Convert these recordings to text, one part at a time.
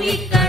pública.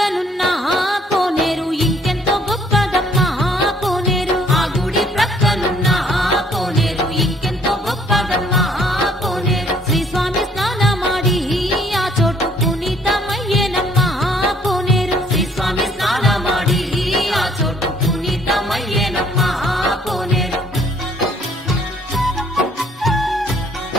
కనున్నా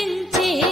స్వామిని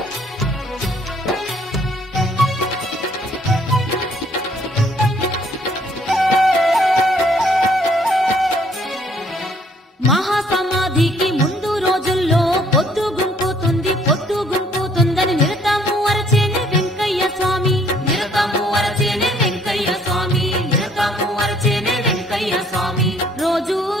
స్వామి రోజు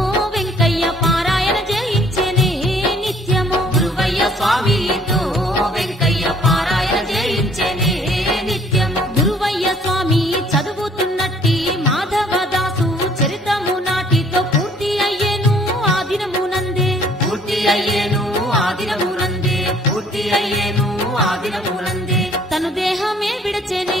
తను దేహమే విడచెనే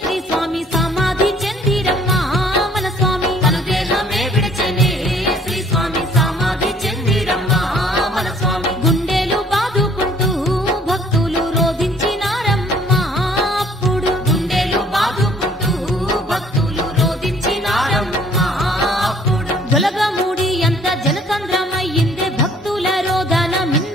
శ్రీ స్వామి